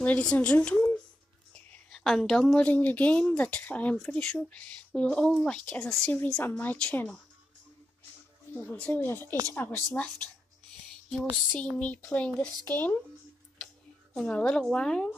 ladies and gentlemen, I'm downloading a game that I am pretty sure we will all like as a series on my channel. You can see we have 8 hours left. You will see me playing this game in a little while,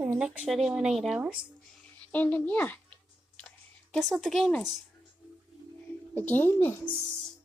in the next video in 8 hours. And um, yeah, guess what the game is? The game is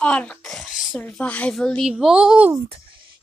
Ark Survival Evolved!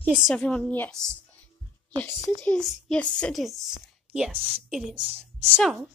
Yes, everyone, yes. Yes, it is. Yes, it is. Yes, it is. So,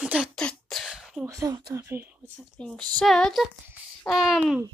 that that without that, with that being said, um,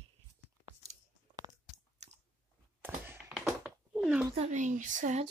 no, that being said,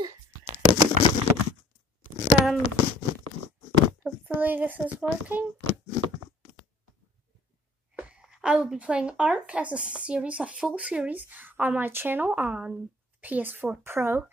um, hopefully this is working. I will be playing Ark as a series, a full series, on my channel on PS4 Pro.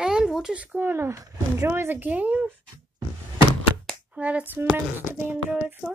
And we're just gonna enjoy the game that it's meant to be enjoyed for.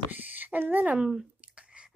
And then, um,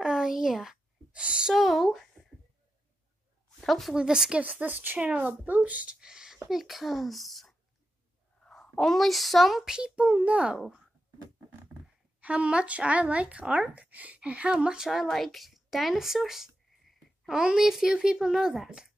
uh, yeah. So, hopefully this gives this channel a boost because only some people know how much I like Ark and how much I like dinosaurs. Only a few people know that.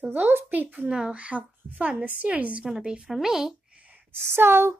So those people know how fun this series is going to be for me. So,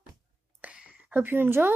hope you enjoy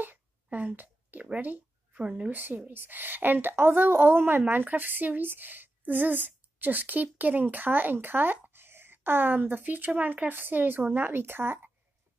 and get ready for a new series. And although all of my Minecraft series, is just keep getting cut and cut, um, the future Minecraft series will not be cut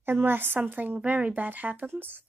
unless something very bad happens.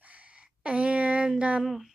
And, um,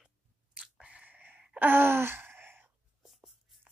uh,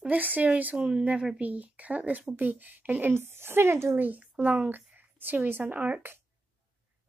this series will never be cut. This will be an infinitely long series on Ark.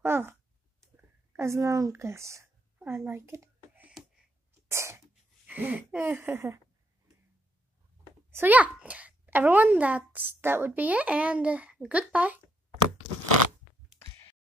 Well, as long as I like it. so yeah, everyone, that's that would be it, and goodbye.